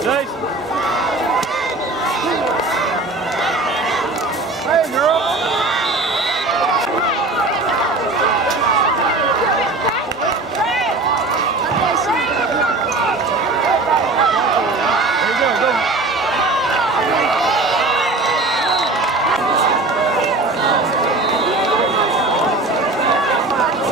Três.